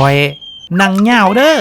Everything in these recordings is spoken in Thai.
คอยนังเหงาเด้อ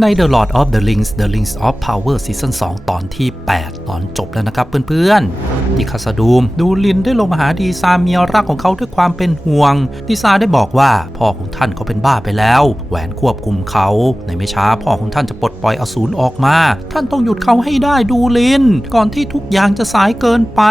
ใน The Lord of the Rings The Rings of Power Season 2ตอนที่ 8 ตอนจบแล้วนะครับเพื่อนๆที่คาสดูม ดูลินได้ลงมาหาดีซาเมียรักของเขาด้วยความเป็นห่วงดีซาได้บอกว่าพ่อของท่านเขาเป็นบ้าไปแล้ว แหวนควบคุมเขา ในไม่ช้าพ่อของท่านจะปลดปล่อยอสูรออกมา ท่านต้องหยุดเขาให้ได้ดูลิน ก่อนที่ทุกอย่างจะสายเกินไป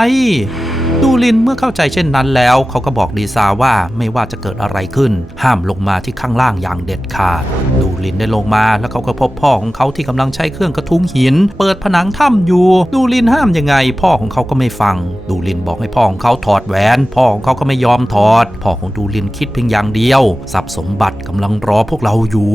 ดู ลินเมื่อเข้าใจเช่นนั้นแล้ว เขาก็บอกดีซาว่าไม่ว่าจะเกิดอะไรขึ้น ห้ามลงมาที่ข้างล่างอย่างเด็ดขาด ดูลินได้ลงมาแล้วเขาก็พบพ่อของเขาที่กำลังใช้เครื่องกระทุ้งหิน เปิดผนังถ้ำอยู่ ดูลินห้ามยังไง พ่อของเขาก็ไม่ฟัง ดูลินบอกให้พ่อของเขาถอดแหวน พ่อของเขาก็ไม่ยอมถอด พ่อของดูลินคิดเพียงอย่างเดียวทรัพย์สมบัติกำลังรอพวกเราอยู่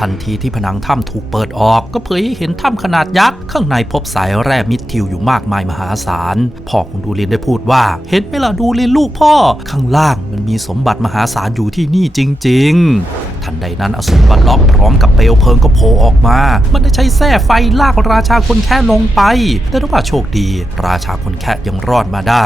ทันทีที่ผนังถ้ำถูกเปิดออก ก็เผยให้เห็นถ้ำขนาดยักษ์ข้างในพบสายแร่มิดทิวอยู่มากมายมหาศาลพ่อของดูลินได้พูดว่าเห็นไหมล่ะดูลินลูกพ่อ ข้างล่างมันมีสมบัติมหาศาลอยู่ที่นี่จริง ๆ ทันใดนั้นอสูรบัลล็อกพร้อมกับเปลวเพลิงก็โผล่ออกมา มันได้ใช้แส้ไฟลากราชาคนแค่ลงไป แต่ถ้าว่าโชคดี ราชาคนแค่ยังรอดมาได้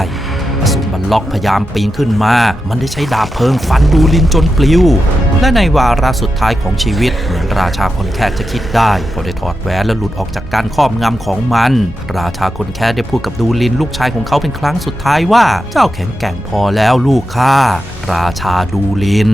อสูรบัลล็อกพยายามปีนขึ้นมา มันได้ใช้ดาบเพลิงฟันดูลินจนปลิว และในวาระสุดท้ายของชีวิต เหมือนราชาคนแค่จะคิดได้พอได้ถอดแหวนและหลุดออกจากการครอบงำของมัน ราชาคนแค่ได้พูดกับดูลินลูกชายของเขาเป็นครั้งสุดท้ายว่าเจ้าแข็งแกร่งพอแล้วลูกข้าราชาดูลิน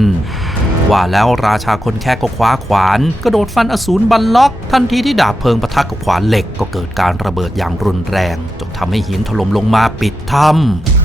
ว่าแล้วราชาคนแค่ก็คว้าขวาน กระโดดฟันอสูรบันล็อก ทันทีที่ดาบเพลิงปะทะกับขวานเหล็กก็เกิดการระเบิดอย่างรุนแรง จนทำให้หินถล่มลงมาปิดถ้ำ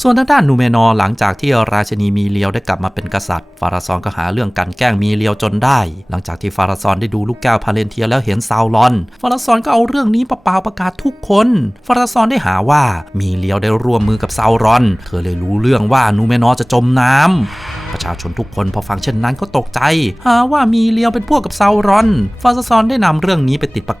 ส่วนทางด้านนูเมนอร์หลังจากที่ราชินีมีเลียวได้กลับมาเป็นกษัตริย์ ฟาราซอนก็หาเรื่องกันแกล้งมีเลียวจนได้ หลังจากที่ฟาราซอนได้ดูลูกแก้วพาเลนเทียแล้วเห็นซาวลอน ฟาราซอนก็เอาเรื่องนี้ประปาประกาศทุกคน ฟาราซอนได้หาว่ามีเลียวได้ร่วมมือกับซาวรอน เธอเลยรู้เรื่องว่านูเมนอร์จะจมน้ำประชาชนทุกคนพอฟังเช่นนั้นก็ตกใจ หาว่ามีเลียวเป็นพวกกับซาวรอน ฟาราซอนได้นำเรื่องนี้ไปติดประ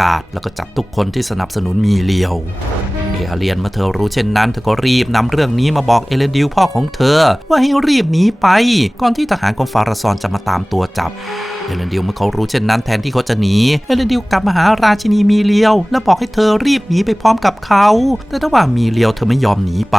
กาศ แล้วก็จับทุกคนที่สนับสนุนมีเลียว เอเลียนเมื่อเธอรู้เช่นนั้นเธอก็รีบนำเรื่องนี้มาบอกเอเลนดิวพ่อของเธอ ว่าให้รีบหนีไป ก่อนที่ทหารของฟาราซอนจะมาตามตัวจับเอเลนดิวเมื่อเขารู้เช่นนั้นแทนที่เขาจะหนี เอเลนดิวกลับมาหาราชินีมีเลียว และบอกให้เธอรีบหนีไปพร้อมกับเขา แต่ถ้าว่ามีเลียวเธอไม่ยอมหนีไป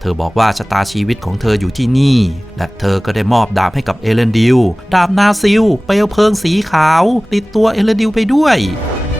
เธอบอกว่าชะตาชีวิตของเธออยู่ที่นี่ และเธอก็ได้มอบดาบให้กับเอเลนดิว ดาบนาซิลเปลวเพลิงสีขาว ติดตัวเอเลนดิวไปด้วย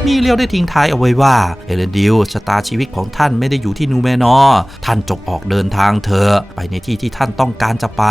มีเลียวได้ทิ้งท้ายเอาไว้ว่าเอเลนดิวชะตาชีวิตของท่านไม่ได้อยู่ที่นูเมนอร์ท่านจงออกเดินทางเถอะไปในที่ที่ท่านต้องการจะไป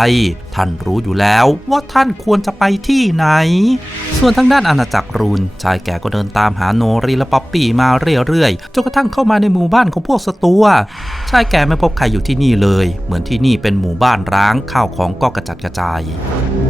ท่านรู้อยู่แล้วว่าท่านควรจะไปที่ไหน ส่วนทางด้านอาณาจักรรูนชายแก่ก็เดินตามหาโนรีและป๊อปปี้มาเรื่อยๆจนกระทั่งเข้ามาในหมู่บ้านของพวกสตัวชายแก่ไม่พบใครอยู่ที่นี่เลย เหมือนที่นี่เป็นหมู่บ้านร้างข้าวของก็กระจัดกระจาย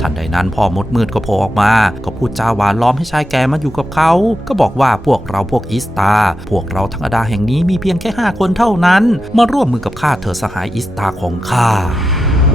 ทันใดนั้นพ่อมดมืดก็โผล่ออกมา ก็พูดจาหวานล้อมให้ชายแก่มาอยู่กับเขา ก็บอกว่าพวกเราพวกอิสตา พวกเราทั้งอาดาแห่งนี้มีเพียงแค่ 5 คนเท่านั้น มาร่วมมือกับข้าเถอสหายอิสตาของข้า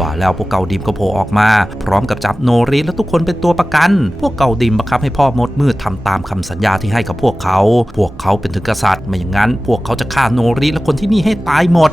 ว่าแล้วพวกเกาดิมก็โผล่ออกมา พร้อมกับจับโนริและทุกคนเป็นตัวประกัน พวกเกาดิมบังคับให้พ่อมดมืดทำตามคำสัญญาที่ให้กับพวกเขา พวกเขาเป็นถึงกษัตริย์ไม่อย่างนั้น พวกเขาจะฆ่าโนริและคนที่นี่ให้ตายหมด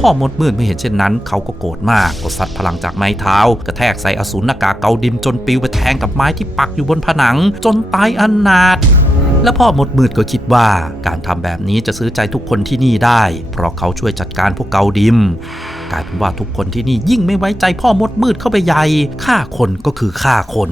พ่อมดมืดไม่เห็นเช่นนั้น เขาก็โกรธมากก็ซัดพลังจากไม้เท้า กระแทกใส่อสูรหน้ากากเกาดิมจนปิวไปแทงกับไม้ที่ปักอยู่บนผนัง จนตายอนาถและพ่อมดมืดก็คิดว่าการทำแบบนี้จะซื้อใจทุกคนที่นี่ได้ เพราะเขาช่วยจัดการพวกเกาดิม กลายเป็นว่าทุกคนที่นี่ยิ่งไม่ไว้ใจพ่อมดมืดเข้าไปใหญ่ฆ่าคนก็คือฆ่าคน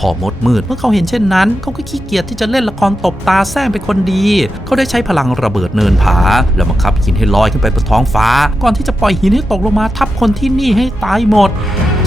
พ่อมดมืดเมื่อเขาเห็นเช่นนั้น เขาก็ขี้เกียจที่จะเล่นละครตบตาแซงเป็นคนดี เขาได้ใช้พลังระเบิดเนินผา แล้วบังคับหินให้ลอยขึ้นไปบนท้องฟ้า ก่อนที่จะปล่อยหินให้ตกลงมาทับคนที่นี่ให้ตายหมด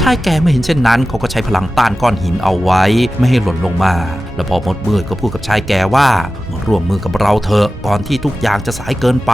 ชายแก่ไม่เห็นเช่นนั้นเขาก็ใช้พลังต้านก้อนหินเอาไว้ ไม่ให้หล่นลงมา แล้วพอมดมืดก็พูดกับชายแก่ว่ามาร่วมมือกับเราเถอะก่อนที่ทุกอย่างจะสายเกินไป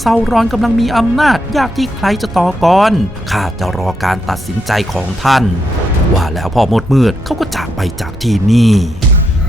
เซารอนกำลังมีอำนาจยากที่ใครจะต่อกรข้าจะรอการตัดสินใจของท่าน ว่าแล้วพ่อมดมืดเขาก็จากไปจากที่นี่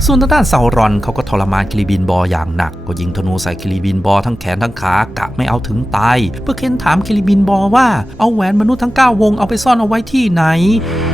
ส่วนทางด้านซารอนเขาก็ทรมานคิริบินบออย่างหนัก ก็ยิงธนูใส่คิริบินบอทั้งแขนทั้งขากะไม่เอาถึงตายเพื่อเค้นถามคิริบินบอว่าเอาแหวนมนุษย์ทั้ง 9 วงเอาไปซ่อนเอาไว้ที่ไหน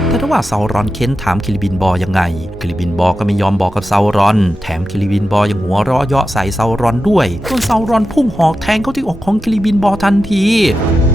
แต่ถ้าว่าซารอนเค้นถามคิริบินบอยังไงคิริบินบอก็ไม่ยอมบอกกับซารอน แถมคิริบินบอยังหัวเราะเยาะใส่ซารอนด้วยจนซารอนพุ่งหอกแทงเข้าที่อกของคิริบินบอทันที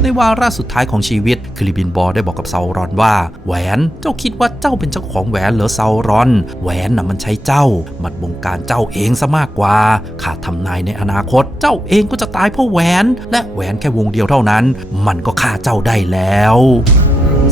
ในวาระสุดท้ายของชีวิตคิริบินบอได้บอกกับซารอนว่า แหวนเจ้าคิดว่าเจ้าเป็นเจ้าของแหวนเหรอซารอน แหวนน่ะมันใช้เจ้ามันบงการเจ้าเองซะมากกว่าข้าทำนายในอนาคต เจ้าเองก็จะตายเพราะแหวน และแหวนแค่วงเดียวเท่านั้น มันก็ฆ่าเจ้าได้แล้ว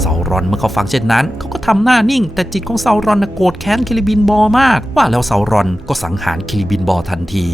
เซารอนเมื่อเขาฟังเช่นนั้นเขาก็ทำหน้านิ่ง แต่จิตของเซารอนน่ะโกรธแค้นคิริบินบอมาก ว่าแล้วเซารอนก็สังหารคิริบินบอทันที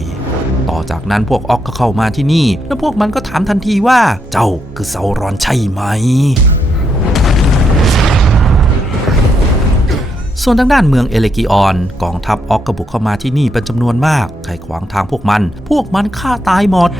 ต่อจากนั้นพวกออกก็เข้ามาที่นี่ แล้วพวกมันก็ถามทันทีว่า เจ้าคือเซารอนใช่ไหม ส่วนทางด้านเมืองเอเลกิออน กองทัพออกกระบุกเข้ามาที่นี่เป็นจำนวนมากไขขวางทางพวกมัน พวกมันฆ่าตายหมด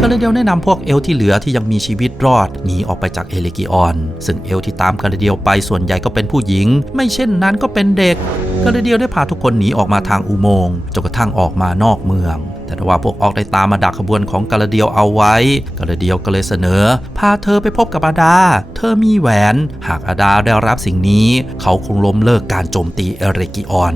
ก็เลยเดียวแนะนำพวกเอลที่เหลือที่ยังมีชีวิตรอดหนีออกไปจากเอเลกิออน ซึ่งเอลที่ตามกาเลเดียวไปส่วนใหญ่ก็เป็นผู้หญิง ไม่เช่นนั้นก็เป็นเด็กกาเลเดียวได้พาทุกคนหนีออกมาทางอุโมงค์จนกระทั่งออกมานอกเมือง แต่ว่าพวกออกได้ตามมาดักขบวนของกาลเดียวเอาไว้กาลเดียวก็เลยเสนอ พาเธอไปพบกับอาดา เธอมีแหวน หากอาดาได้รับสิ่งนี้ เขาคงล้มเลิกการโจมตีเอเรกิออน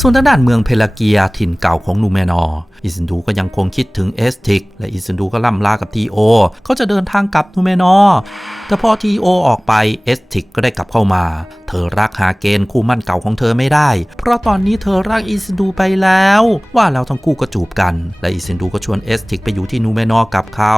ส่วนทางด้านเมืองเพลาเกียถิ่นเก่าของนูเมนอร์อิซินดูก็ยังคงคิดถึงเอสติกและอิซินดูก็ล่ำลากับทีโอเขาจะเดินทางกลับนูเมนอร์แต่พอทีโอออกไปเอสติกก็ได้กลับเข้ามา เธอรักฮาเกนคู่มั่นเก่าของเธอไม่ได้ เพราะตอนนี้เธอรักอิซินดูไปแล้ว ว่าแล้วทั้งคู่ก็จูบกัน และอิซินดูก็ชวนเอสติกไปอยู่ที่นูเมนอร์กับเขา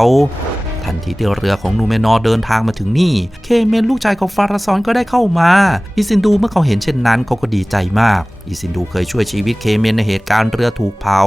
ทันทีที่เรือของนูเมนอร์เดินทางมาถึงนี่ เคเมนลูกชายของฟาราซอนก็ได้เข้ามา อิซินดูเมื่อเขาเห็นเช่นนั้นเขาก็ดีใจมาก อิซินดูเคยช่วยชีวิตเคเมนในเหตุการณ์เรือถูกเผา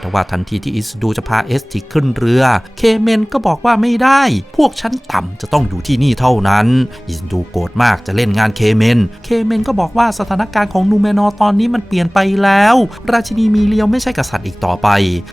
แต่ว่าทันทีที่อิซินดูจะพาเอสติกขึ้นเรือ เคเมนก็บอกว่าไม่ได้ พวกชั้นต่ำจะต้องอยู่ที่นี่เท่านั้น อิซินดูโกรธมากจะเล่นงานเคเมน เคเมนก็บอกว่าสถานการณ์ของนูเมนอร์ตอนนี้มันเปลี่ยนไปแล้ว ราชินีมีเลียวไม่ใช่กษัตริย์อีกต่อไป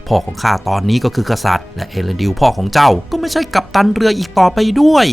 พ่อของข้าตอนนี้ก็คือกษัตริย์ และเอเลนดิวพ่อของเจ้าก็ไม่ใช่กัปตันเรืออีกต่อไปด้วย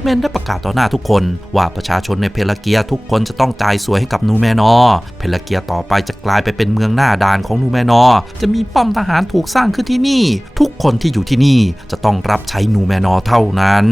เมนได้ประกาศต่อหน้าทุกคน ว่าประชาชนในเพลาเกียทุกคนจะต้องจ่ายสวยให้กับนูเมนอร์เพลาเกียต่อไปจะกลายไปเป็นเมืองหน้าด่านของนูเมนอร์จะมีป้อมทหารถูกสร้างขึ้นที่นี่ ทุกคนที่อยู่ที่นี่จะต้องรับใช้นูเมนอร์เท่านั้น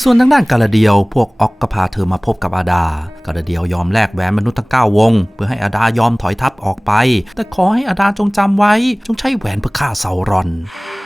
ส่วนทางด้านกาลาเดียวพวกออกก็พาเธอมาพบกับอาดากาลาเดียวยอมแลกแหวนมนุษย์ทั้งเก้าวง เพื่อให้อาดายอมถอยทัพออกไป แต่ขอให้อาดาจงจำไว้ จงใช้แหวนเพื่อฆ่าเซารอน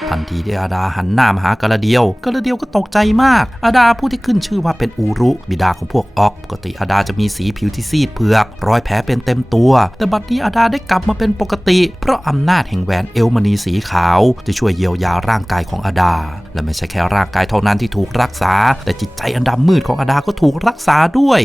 ทันทีที่อาดาหันหน้ามาหากาลาเดียวกาลาเดียวก็ตกใจมาก อาดาผู้ที่ขึ้นชื่อว่าเป็นอูรุ บิดาของพวกออก ปกติอาดาจะมีสีผิวที่ซีดเผือกรอยแผลเป็นเต็มตัว แต่บัดนี้อาดาได้กลับมาเป็นปกติ เพราะอำนาจแห่งแหวนเอลมณีสีขาวจะช่วยเยียวยาร่างกายของอาดา และไม่ใช่แค่ร่างกายเท่านั้นที่ถูกรักษาแต่จิตใจอันดำมืดของอาดาก็ถูกรักษาด้วย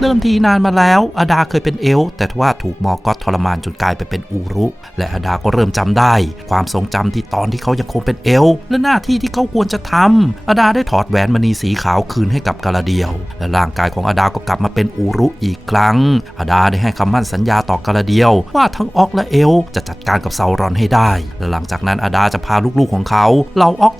เดิมทีนานมาแล้ว อาดาเคยเป็นเอล แต่ทว่าถูกมอร์กอตทรมานจนกลายไปเป็นอูรุ และอาดาก็เริ่มจำได้ ความทรงจำที่ตอนที่เขายังคงเป็นเอล และหน้าที่ที่เขาควรจะทำอาดาได้ถอดแหวนมณีสีขาวคืนให้กับกาลาเดียว และร่างกายของอาดาก็กลับมาเป็นอูรุอีกครั้ง อาดาได้ให้คำมั่นสัญญาต่อกาลาเดียว ว่าทั้งออกและเอลจะจัดการกับเซารอนให้ได้ และหลังจากนั้นอาดาจะพาลูกๆของเขาเหล่าออก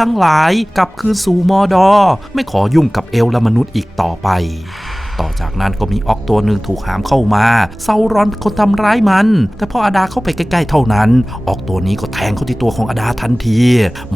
ทั้งหลายกลับคืนสู่มอดอ ไม่ขอยุ่งกับเอลและมนุษย์อีกต่อไป ต่อจากนั้นก็มีออกตัวหนึ่งถูกหามเข้ามา เซารอนเป็นคนทำร้ายมัน แต่พออาดาเข้าไปใกล้ๆเท่านั้น ออกตัวนี้ก็แทงเข้าที่ตัวของอาดาทันที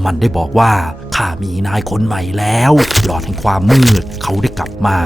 มันได้บอกว่าข้ามีนายคนใหม่แล้วหลอดแห่งความมืดเขาได้กลับมา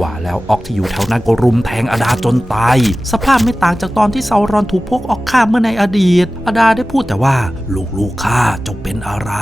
ว่าแล้วออกที่อยู่แถวนั้นก็รุมแทงอาดาจนตาย สภาพไม่ต่างจากตอนที่เซารอนถูกพวกออกฆ่าเมื่อในอดีต อาดาได้พูดแต่ว่าลูกๆข้าจ้าเป็นอะไร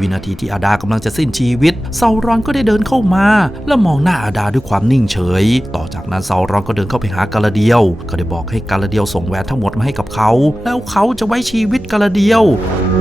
วินาทีที่อาดากำลังจะสิ้นชีวิตเซารอนก็ได้เดินเข้ามา และมองหน้าอาดาด้วยความนิ่งเฉย ต่อจากนั้นเซารอนก็เดินเข้าไปหากาลาเดียว ก็ได้บอกให้กาลาเดียวส่งแหวนทั้งหมดมาให้กับเขา แล้วเขาจะไว้ชีวิตกาลาเดียว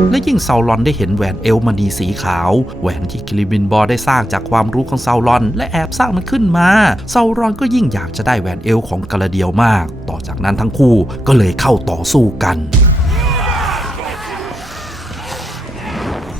และยิ่งเซารอนได้เห็นแหวนเอลมณีสีขาว แหวนที่กิลิบินบอร์ได้สร้างจากความรู้ของเซารอน และแอบสร้างมันขึ้นมาเซารอนก็ยิ่งอยากจะได้แหวนเอลของกาลาเดียวมาก ต่อจากนั้นทั้งคู่ก็เลยเข้าต่อสู้กัน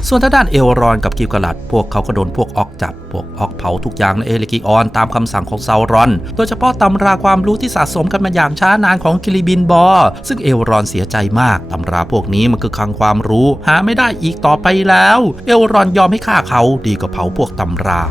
ส่วนทางด้านเอลรอนกับกิลกาลัดพวกเขาก็โดนพวกออกจับ พวกออกเผาทุกอย่างในเอเลกิออนตามคำสั่งของเซารอน โดยเฉพาะตำราความรู้ที่สะสมกันมาอย่างช้านานของกิลิบินบอร์ซึ่งเอลรอนเสียใจมากตำราพวกนี้มันคือคลังความรู้หาไม่ได้อีกต่อไปแล้ว เอลรอนยอมให้ฆ่าเขาดีกว่าเผาพวกตำรา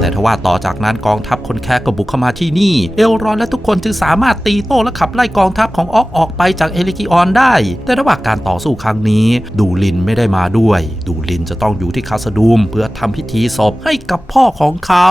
แต่ทว่าต่อจากนั้นกองทัพคนแค่ก็บุกเข้ามาที่นี่ เอลรอนและทุกคนจึงสามารถตีโต้และขับไล่กองทัพของออกออกไปจากเอลิกิออนได้ แต่ระหว่างการต่อสู้ครั้งนี้ ดูลินไม่ได้มาด้วย ดูลินจะต้องอยู่ที่คาสดูมเพื่อทำพิธีศพให้กับพ่อของเขา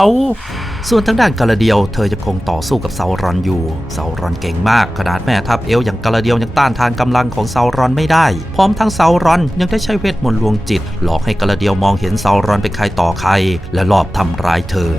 ส่วนทางด้านกาลาเดียวเธอจะคงต่อสู้กับเซารอนอยู่ เซารอนเก่งมากขนาดแม่ทัพเอลอย่างกาลาเดียวยังต้านทานกำลังของเซารอนไม่ได้ พร้อมทั้งเซารอนยังได้ใช้เวทมนต์ลวงจิต หลอกให้กาลาเดียวมองเห็นเซารอนเป็นใครต่อใคร และลอบทำร้ายเธอ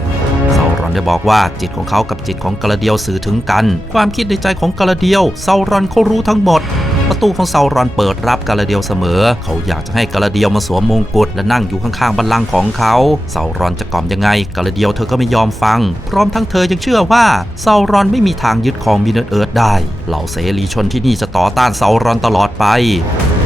เซารอนได้บอกว่าจิตของเขากับจิตของกาลาเดียวสื่อถึงกัน ความคิดในใจของกาลาเดียวเซารอนเขารู้ทั้งหมดประตูของเซารอนเปิดรับกาลาเดียวเสมอ เขาอยากจะให้กาลาเดียวมาสวมมงกุฎและนั่งอยู่ข้างๆบัลลังก์ของเขาเซารอนจะกล่อมยังไงกาลาเดียวเธอก็ไม่ยอมฟัง พร้อมทั้งเธอยังเชื่อว่าเซารอนไม่มีทางยึดครองมินเอิร์ธได้ เหล่าเสรีชนที่นี่จะต่อต้านเซารอนตลอดไป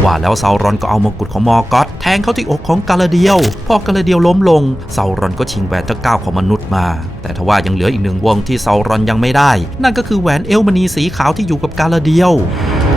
ว่าแล้วเซารอนก็เอามงกุฎของมอร์กอตแทงเข้าที่อกของกาลาเดียว พอกาลาเดียวล้มลงเซารอนก็ชิงแหวนทั้งเก้าของมนุษย์มา แต่ทว่ายังเหลืออีกหนึ่งวงที่เซารอนยังไม่ได้ นั่นก็คือแหวนเอลมณีสีขาวที่อยู่กับกาลาเดียว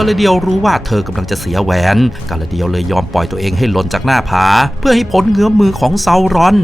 กาลเดียวรู้ว่าเธอกำลังจะเสียแหวน กาลเดียวเลยยอมปล่อยตัวเองให้หล่นจากหน้าผา เพื่อให้พ้นเงื้อมมือของเซารอน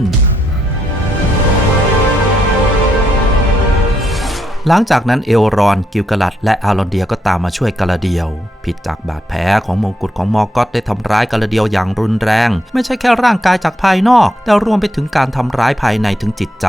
หลังจากนั้นเอลรอน กิลกลัด และอารอนเดียก็ตามมาช่วยกาลาเดียว ผิดจากบาดแผลของมงกุฎของมอร์กอตได้ทำร้ายกาลาเดียวอย่างรุนแรง ไม่ใช่แค่ร่างกายจากภายนอก แต่รวมไปถึงการทำร้ายภายในถึงจิตใจ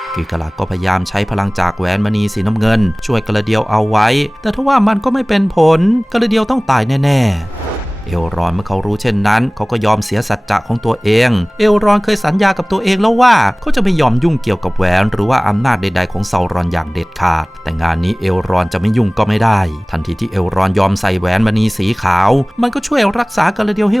กิกลัดก็พยายามใช้พลังจากแหวนมณีสีน้ำเงิน ช่วยกระเดียวเอาไว้ แต่ทว่ามันก็ไม่เป็นผล กระเดียวต้องตายแน่ๆ เอลรอนเมื่อเขารู้เช่นนั้น เขาก็ยอมเสียสัจจะของตัวเอง เอลรอนเคยสัญญากับตัวเองแล้วว่าเขาจะไม่ยอมยุ่งเกี่ยวกับแหวนหรือว่าอำนาจใดๆของเซารอนอย่างเด็ดขาด แต่งานนี้เอลรอนจะไม่ยุ่งก็ไม่ได้ ทันทีที่เอลรอนยอมใส่แหวนมณีสีขาว มันก็ช่วยรักษากาลเดียวให้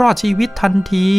รอดชีวิตทันที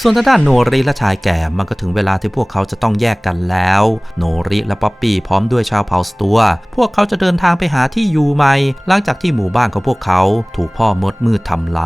ส่วนทางด้านโนริและชายแก่มันก็ถึงเวลาที่พวกเขาจะต้องแยกกันแล้ว โนริและป๊อปปี้พร้อมด้วยชาวเผ่าสตัว พวกเขาจะเดินทางไปหาที่อยู่ใหม่หลังจากที่หมู่บ้านของพวกเขา ถูกพ่อมดมืดทำลาย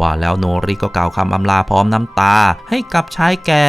ว่าแล้วโนริก็กล่าวคำอำลาพร้อมน้ำตาให้กับชายแก่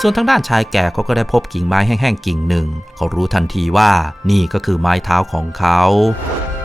ส่วนทางด้านชายแก่เขาก็ได้พบกิ่งไม้แห้งๆกิ่งหนึ่ง เขารู้ทันทีว่านี่ก็คือไม้เท้าของเขา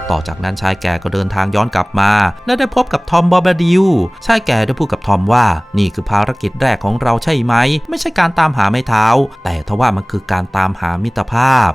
ต่อจากนั้นชายแก่ก็เดินทางย้อนกลับมา และได้พบกับทอมบอบดิวชายแก่ได้พูดกับทอมว่า นี่คือภารกิจแรกของเราใช่ไหม ไม่ใช่การตามหาไม้เท้า แต่ทว่ามันคือการตามหามิตรภาพ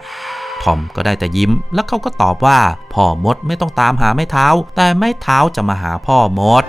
ทอมก็ได้แต่ยิ้ม แล้วเขาก็ตอบว่า พ่อมดไม่ต้องตามหาไม้เท้า แต่ไม้เท้าจะมาหาพ่อมด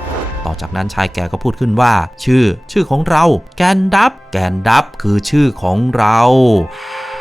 ต่อจากนั้นชายแก่ก็พูดขึ้นว่า ชื่อ ชื่อของเรา แกนดับ แกนดับคือชื่อของเรา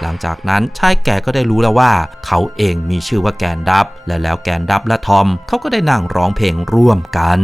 หลังจากนั้นชายแก่ก็ได้รู้แล้วว่า เขาเองมีชื่อว่าแกนดับ และแล้วแกนดับและทอมเขาก็ได้นั่งร้องเพลงร่วมกัน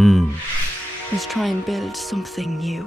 Let's try and build something new.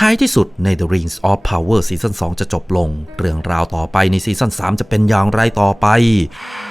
ท้ายที่สุดใน The Rings of Power ซีซั่น2จะจบลง เรื่องราวต่อไปในซีซั่น3 จะเป็นอย่างไรต่อไป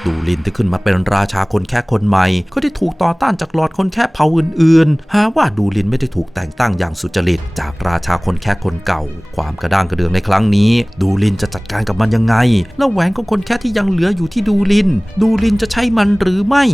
ดูลินที่ขึ้นมาเป็นราชาคนแค่คนใหม่ ก็ได้ถูกต่อต้านจากหลอดคนแค่เผ่าอื่นๆ หาว่าดูลินไม่ได้ถูกแต่งตั้งอย่างสุจริต จากราชาคนแค่คนเก่า ความกระด้างกระเดืองในครั้งนี้ ดูลินจะจัดการกับมันยังไง แล้วแหวนของคนแค่ที่ยังเหลืออยู่ที่ดูลิน ดูลินจะใช้มันหรือไม่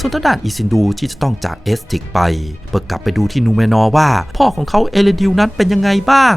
ส่วนทางด้านอิซินดูที่จะต้องจากเอสติกไปเพื่อกลับไปดูที่นูเมนอว่า พ่อของเขาเอเลดิวนั้นเป็นยังไงบ้าง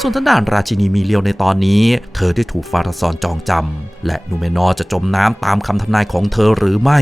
ส่วนทางด้านราชินีมีเลียวในตอนนี้ เธอได้ถูกฟาราซอนจองจำ และนูเมนอร์จะจมน้ำตามคำทำนายของเธอหรือไม่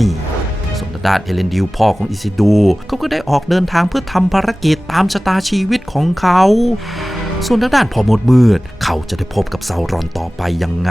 ส่วนทางด้านเอเลนดิวพ่อของอิซิดูเขาก็ได้ออกเดินทางเพื่อทำภารกิจตามชะตาชีวิตของเขา ส่วนทางด้านพอมดมืด เขาจะได้พบกับเซารอนต่อไปยังไง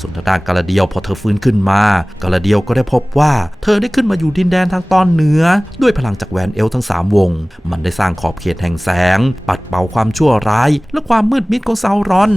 ส่วนทางด้านกาลาเดียวพอเธอฟื้นขึ้นมากาลาเดียวก็ได้พบว่า เธอได้ขึ้นมาอยู่ดินแดนทางตอนเหนือ ด้วยพลังจากแหวนเอลทั้ง 3 วง มันได้สร้างขอบเขตแห่งแสง ปัดเป่าความชั่วร้าย และความมืดมิดของซาวรอน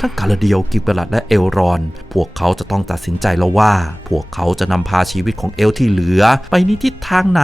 ทั้งกาลเดียวกิลกาลัดและเอลรอน พวกเขาจะต้องตัดสินใจแล้วว่า พวกเขาจะนำพาชีวิตของเอลที่เหลือ ไปในทิศทางไหน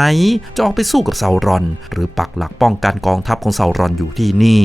จะออกไปสู้กับเซารอน หรือปักหลักป้องกันกองทัพของเซารอนอยู่ที่นี่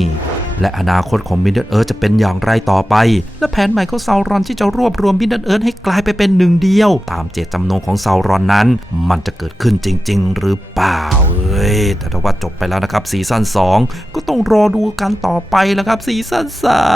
และอนาคตของมิดเดิลเอิร์ธจะเป็นอย่างไรต่อไป และแผนใหม่ของเซารอนที่จะรวบรวมมิดเดิลเอิร์ธให้กลายไปเป็นหนึ่งเดียว ตามเจตจำนงของเซารอนนั้น มันจะเกิดขึ้นจริง ๆ หรือเปล่าเอ้ยแต่ถ้าว่าจบไปแล้วนะครับซีซั่น2ก็ต้องรอดูกันต่อไปแล้วครับซีซั่น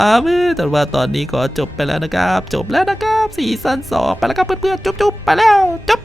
3แต่ว่าตอนนี้ขอจบไปแล้วนะครับ จบแล้วนะครับซีซั่น2ไปแล้วครับเพื่อนๆจุ๊บๆไปแล้วจบ